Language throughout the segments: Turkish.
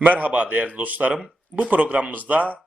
Merhaba değerli dostlarım. Bu programımızda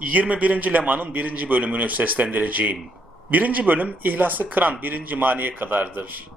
21. Leman'ın birinci bölümünü seslendireceğim. Birinci bölüm İhlası kıran birinci maniye kadardır.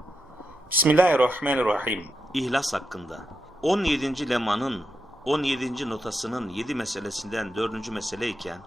Bismillahirrahmanirrahim. İhlas hakkında. 17. Leman'ın 17. notasının 7 meselesinden 4. mesele iken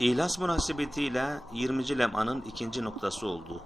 İhlas münasebetiyle 20. lemanın ikinci noktası oldu.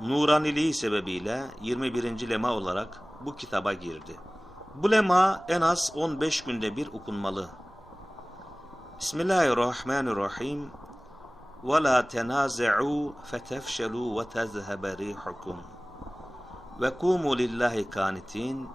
Nuraniliği sebebiyle 21. lema olarak bu kitaba girdi. Bu lema en az 15 günde bir okunmalı. Bismillahirrahmanirrahim. Ve la tenaze'u fetefşelu ve tezhebe rihukum. Ve kumu lillahi kanitin.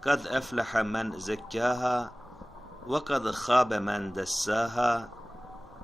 Kad eflehe men zekkaha ve kad khabe men dessaha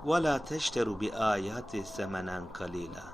ve la teşteru bi ayati semenen kalila.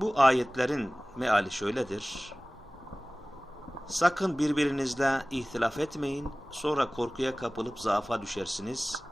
Bu ayetlerin meali şöyledir. Sakın birbirinizle ihtilaf etmeyin, sonra korkuya kapılıp zaafa düşersiniz.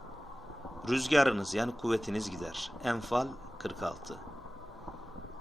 Rüzgarınız yani kuvvetiniz gider. Enfal 46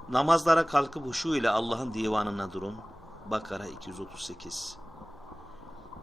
Namazlara kalkıp huşu ile Allah'ın divanına durun. Bakara 238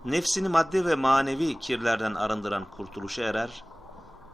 Nefsini maddi ve manevi kirlerden arındıran kurtuluşa erer,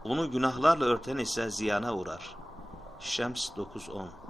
onu günahlarla örten ise ziyana uğrar. Şems 9-10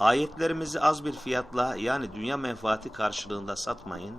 Ayetlerimizi az bir fiyatla yani dünya menfaati karşılığında satmayın.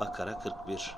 Bakara 41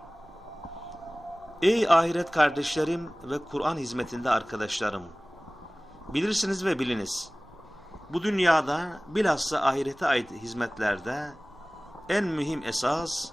Ey ahiret kardeşlerim ve Kur'an hizmetinde arkadaşlarım! Bilirsiniz ve biliniz. Bu dünyada bilhassa ahirete ait hizmetlerde en mühim esas,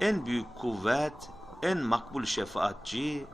en büyük kuvvet, en makbul şefaatçi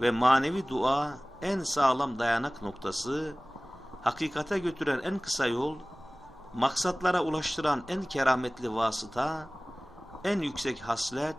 ve manevi dua en sağlam dayanak noktası, hakikate götüren en kısa yol, maksatlara ulaştıran en kerametli vasıta, en yüksek haslet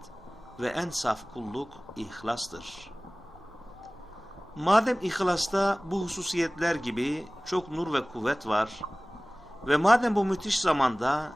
ve en saf kulluk ihlastır. Madem ihlasta bu hususiyetler gibi çok nur ve kuvvet var ve madem bu müthiş zamanda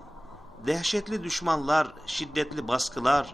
dehşetli düşmanlar, şiddetli baskılar,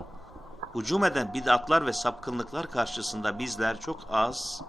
hücum eden bid'atlar ve sapkınlıklar karşısında bizler çok az,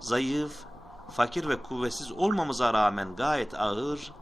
zayıf, fakir ve kuvvetsiz olmamıza rağmen gayet ağır,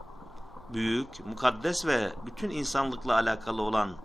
büyük, mukaddes ve bütün insanlıkla alakalı olan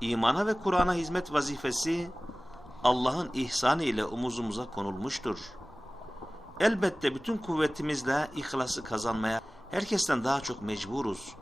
imana ve Kur'an'a hizmet vazifesi Allah'ın ihsanı ile omuzumuza konulmuştur. Elbette bütün kuvvetimizle ihlası kazanmaya herkesten daha çok mecburuz.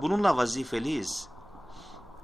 Bununla vazifeliyiz.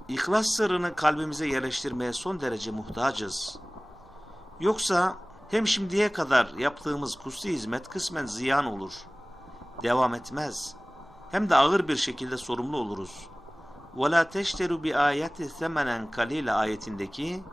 İhlas sırrını kalbimize yerleştirmeye son derece muhtacız. Yoksa hem şimdiye kadar yaptığımız kutsi hizmet kısmen ziyan olur. Devam etmez Hem de ağır bir şekilde sorumlu oluruz. وَلَا تَشْتَرُوا بِآيَاتِ ثَمَنًا kalile ayetindeki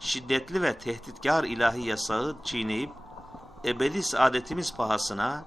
şiddetli ve tehditkar ilahi yasağı çiğneyip ebedi saadetimiz pahasına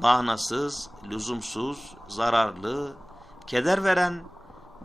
manasız, lüzumsuz, zararlı, keder veren,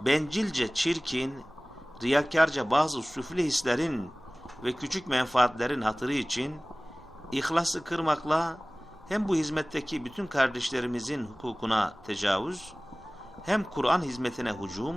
bencilce çirkin, riyakarca bazı süfli hislerin ve küçük menfaatlerin hatırı için ihlası kırmakla hem bu hizmetteki bütün kardeşlerimizin hukukuna tecavüz, hem Kur'an hizmetine hücum,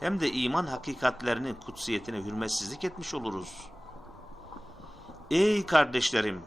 hem de iman hakikatlerinin kutsiyetine hürmetsizlik etmiş oluruz. Ey kardeşlerim!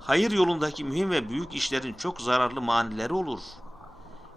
Hayır yolundaki mühim ve büyük işlerin çok zararlı manileri olur.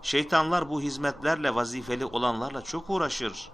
Şeytanlar bu hizmetlerle vazifeli olanlarla çok uğraşır.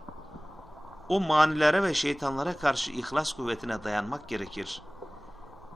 O manilere ve şeytanlara karşı ihlas kuvvetine dayanmak gerekir.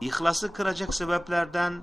İhlası kıracak sebeplerden,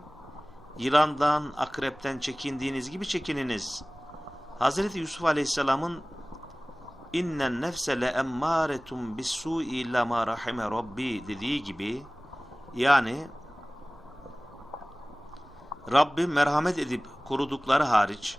yılandan, akrepten çekindiğiniz gibi çekininiz. Hazreti Yusuf Aleyhisselam'ın innen nefse le emmâretum bis-sû'i illa mâ rahime rabbi dediği gibi yani Rabbim merhamet edip korudukları hariç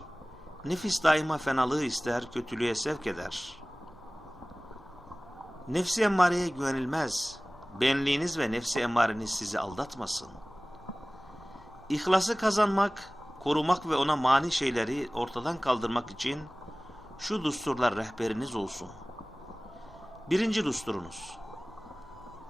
nefis daima fenalığı ister, kötülüğe sevk eder. Nefsi emmareye güvenilmez. Benliğiniz ve nefsi emmareniz sizi aldatmasın. İhlası kazanmak, korumak ve ona mani şeyleri ortadan kaldırmak için şu düsturlar rehberiniz olsun. Birinci düsturunuz.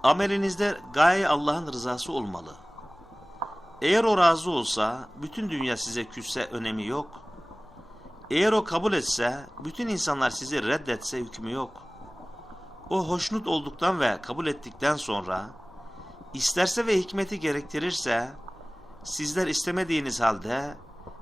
Amelinizde gaye Allah'ın rızası olmalı. Eğer o razı olsa, bütün dünya size küsse önemi yok. Eğer o kabul etse, bütün insanlar sizi reddetse hükmü yok. O hoşnut olduktan ve kabul ettikten sonra, isterse ve hikmeti gerektirirse, sizler istemediğiniz halde,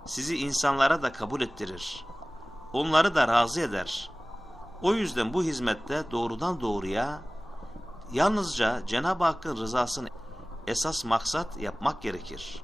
sizi insanlara da kabul ettirir. Onları da razı eder. O yüzden bu hizmette doğrudan doğruya yalnızca Cenab-ı Hakk'ın rızasını esas maksat yapmak gerekir.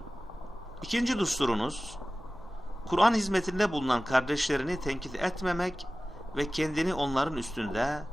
İkinci düsturunuz, Kur'an hizmetinde bulunan kardeşlerini tenkit etmemek ve kendini onların üstünde,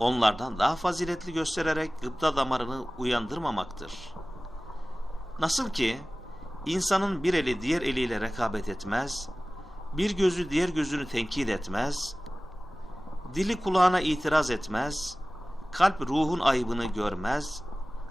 onlardan daha faziletli göstererek gıpta damarını uyandırmamaktır. Nasıl ki, insanın bir eli diğer eliyle rekabet etmez, bir gözü diğer gözünü tenkit etmez, dili kulağına itiraz etmez, kalp ruhun ayıbını görmez,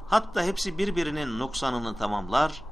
hatta hepsi birbirinin noksanını tamamlar,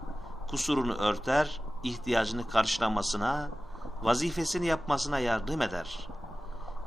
kusurunu örter, ihtiyacını karşılamasına, vazifesini yapmasına yardım eder.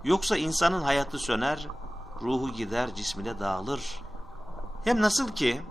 Yoksa insanın hayatı söner, ruhu gider, cismine dağılır. Hem nasıl ki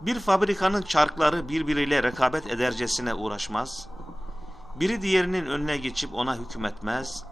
bir fabrikanın çarkları birbiriyle rekabet edercesine uğraşmaz, biri diğerinin önüne geçip ona hükmetmez,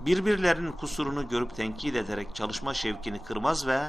birbirlerinin kusurunu görüp tenkit ederek çalışma şevkini kırmaz ve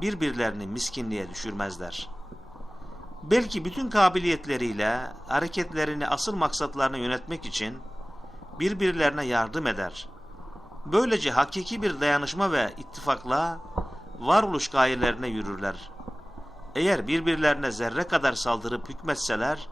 birbirlerini miskinliğe düşürmezler. Belki bütün kabiliyetleriyle hareketlerini asıl maksatlarına yönetmek için birbirlerine yardım eder. Böylece hakiki bir dayanışma ve ittifakla varoluş gayelerine yürürler. Eğer birbirlerine zerre kadar saldırıp hükmetseler,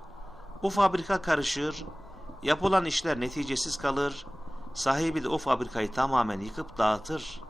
o fabrika karışır, yapılan işler neticesiz kalır, sahibi de o fabrikayı tamamen yıkıp dağıtır.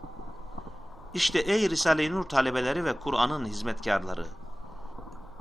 İşte ey Risale-i Nur talebeleri ve Kur'an'ın hizmetkarları,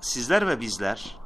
sizler ve bizler,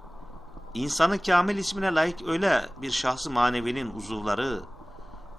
insanı kamil ismine layık öyle bir şahsı manevinin uzuvları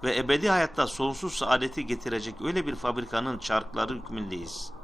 ve ebedi hayatta sonsuz saadeti getirecek öyle bir fabrikanın çarkları hükmündeyiz.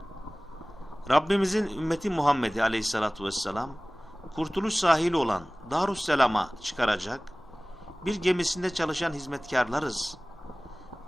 Rabbimizin ümmeti Muhammed'i aleyhissalatu vesselam, kurtuluş sahili olan Darusselam'a çıkaracak, bir gemisinde çalışan hizmetkarlarız.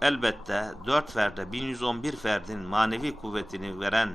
Elbette dört ferde 1111 ferdin manevi kuvvetini veren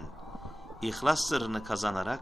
ihlas sırrını kazanarak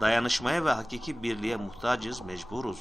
dayanışmaya ve hakiki birliğe muhtacız, mecburuz.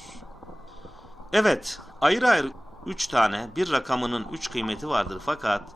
Evet, ayrı ayrı üç tane bir rakamının üç kıymeti vardır fakat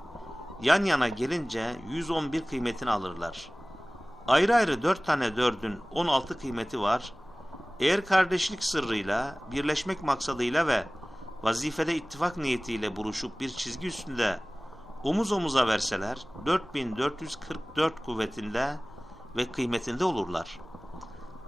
yan yana gelince 111 kıymetini alırlar. Ayrı ayrı dört tane dördün 16 kıymeti var. Eğer kardeşlik sırrıyla, birleşmek maksadıyla ve vazifede ittifak niyetiyle buruşup bir çizgi üstünde omuz omuza verseler 4444 kuvvetinde ve kıymetinde olurlar.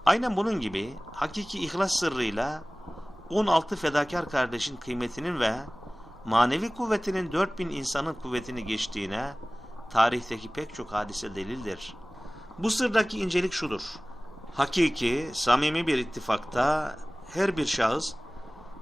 Aynen bunun gibi hakiki ihlas sırrıyla 16 fedakar kardeşin kıymetinin ve manevi kuvvetinin 4000 insanın kuvvetini geçtiğine tarihteki pek çok hadise delildir. Bu sırdaki incelik şudur. Hakiki, samimi bir ittifakta her bir şahıs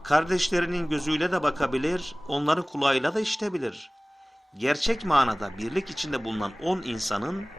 kardeşlerinin gözüyle de bakabilir, onları kulağıyla da işitebilir. Gerçek manada birlik içinde bulunan 10 insanın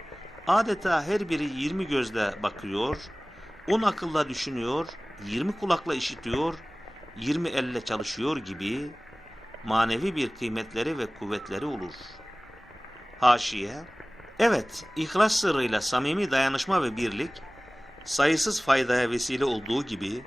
adeta her biri 20 gözle bakıyor, 10 akılla düşünüyor, 20 kulakla işitiyor, 20 elle çalışıyor gibi manevi bir kıymetleri ve kuvvetleri olur. Haşiye Evet, ihlas sırrıyla samimi dayanışma ve birlik sayısız faydaya vesile olduğu gibi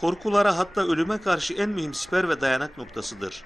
korkulara hatta ölüme karşı en mühim siper ve dayanak noktasıdır.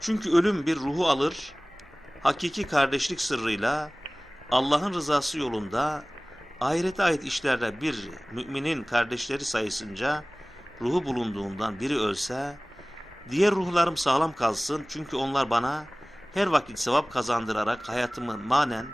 Çünkü ölüm bir ruhu alır, hakiki kardeşlik sırrıyla Allah'ın rızası yolunda ahirete ait işlerde bir müminin kardeşleri sayısınca ruhu bulunduğundan biri ölse, diğer ruhlarım sağlam kalsın çünkü onlar bana her vakit sevap kazandırarak hayatımı manen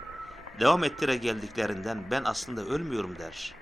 devam ettire geldiklerinden ben aslında ölmüyorum der.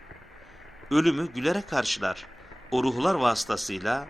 Ölümü gülerek karşılar. O ruhlar vasıtasıyla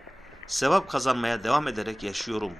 sevap kazanmaya devam ederek yaşıyorum.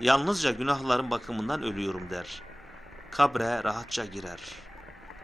Yalnızca günahların bakımından ölüyorum der. Kabre rahatça girer.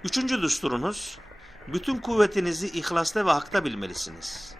Üçüncü düsturunuz, bütün kuvvetinizi ihlasta ve hakta bilmelisiniz.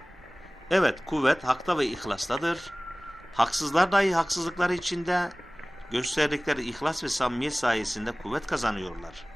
Evet, kuvvet hakta ve ihlastadır. Haksızlar dahi haksızlıkları içinde gösterdikleri ihlas ve samimiyet sayesinde kuvvet kazanıyorlar.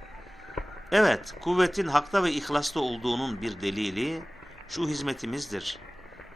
Evet, kuvvetin hakta ve ihlasta olduğunun bir delili şu hizmetimizdir.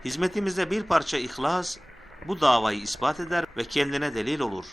Hizmetimizde bir parça ihlas bu davayı ispat eder ve kendine delil olur.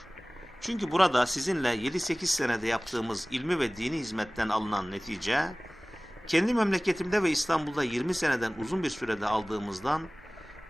Çünkü burada sizinle 7-8 senede yaptığımız ilmi ve dini hizmetten alınan netice, kendi memleketimde ve İstanbul'da 20 seneden uzun bir sürede aldığımızdan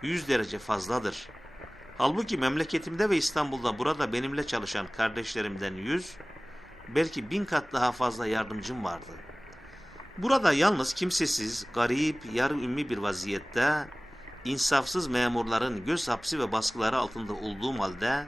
100 derece fazladır. Halbuki memleketimde ve İstanbul'da burada benimle çalışan kardeşlerimden 100, belki bin kat daha fazla yardımcım vardı. Burada yalnız kimsesiz, garip, yarı ümmi bir vaziyette, insafsız memurların göz hapsi ve baskıları altında olduğum halde,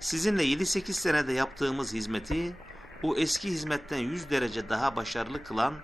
sizinle 7-8 senede yaptığımız hizmeti, o eski hizmetten 100 derece daha başarılı kılan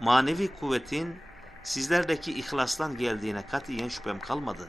manevi kuvvetin sizlerdeki ihlastan geldiğine katiyen şüphem kalmadı.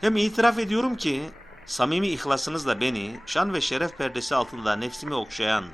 Hem itiraf ediyorum ki samimi ihlasınızla beni şan ve şeref perdesi altında nefsimi okşayan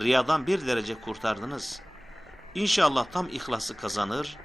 riyadan bir derece kurtardınız. İnşallah tam ihlası kazanır,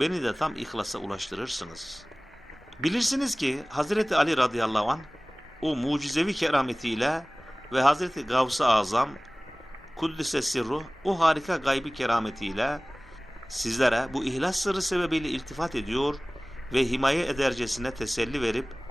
beni de tam ihlasa ulaştırırsınız. Bilirsiniz ki Hazreti Ali radıyallahu anh o mucizevi kerametiyle ve Hazreti Gavs-ı Azam Kuddise Sirruh o harika gaybi kerametiyle sizlere bu ihlas sırrı sebebiyle iltifat ediyor ve himaye edercesine teselli verip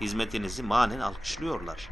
hizmetinizi manen alkışlıyorlar.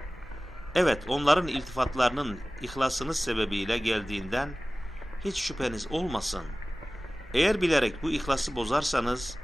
Evet onların iltifatlarının ihlasınız sebebiyle geldiğinden hiç şüpheniz olmasın. Eğer bilerek bu ihlası bozarsanız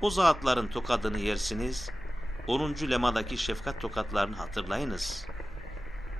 o zatların tokadını yersiniz, 10. lemadaki şefkat tokatlarını hatırlayınız.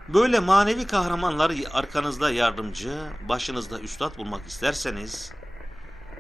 Böyle manevi kahramanları arkanızda yardımcı, başınızda üstad bulmak isterseniz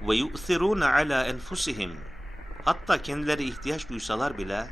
ve yu'thirûne alâ enfusihim hatta kendileri ihtiyaç duysalar bile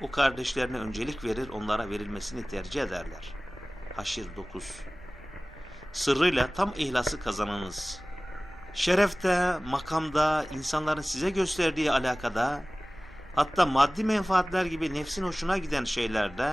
o kardeşlerine öncelik verir, onlara verilmesini tercih ederler. Haşir 9 Sırrıyla tam ihlası kazanınız. Şerefte, makamda, insanların size gösterdiği alakada, hatta maddi menfaatler gibi nefsin hoşuna giden şeylerde,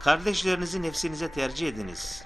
kardeşlerinizi nefsinize tercih ediniz.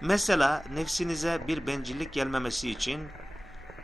Mesela nefsinize bir bencillik gelmemesi için,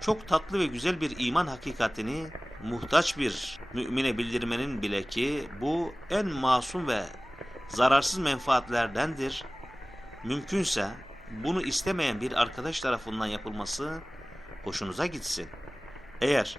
çok tatlı ve güzel bir iman hakikatini muhtaç bir mümine bildirmenin bile ki bu en masum ve zararsız menfaatlerdendir. Mümkünse bunu istemeyen bir arkadaş tarafından yapılması hoşunuza gitsin. Eğer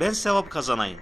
ben sevap kazanayım,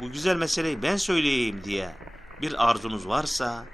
bu güzel meseleyi ben söyleyeyim diye bir arzunuz varsa,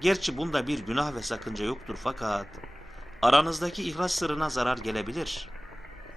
gerçi bunda bir günah ve sakınca yoktur fakat aranızdaki ihlas sırrına zarar gelebilir.''